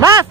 ¡Más!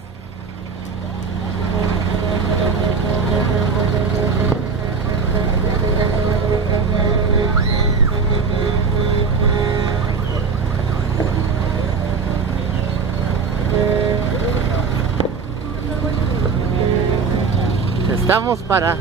Estamos para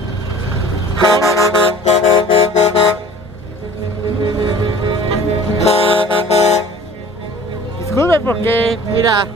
Disculpe porque, mira,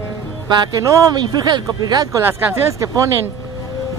para que no me inflija el copyright con las canciones que ponen.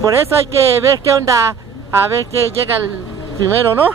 Por eso hay que ver qué onda, a ver qué llega el primero, ¿no?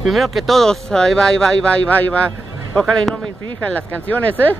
Primero que todos. Ahí va, ahí va, ahí va, ahí va, ahí va. Ojalá y no me inflijan las canciones, ¿eh?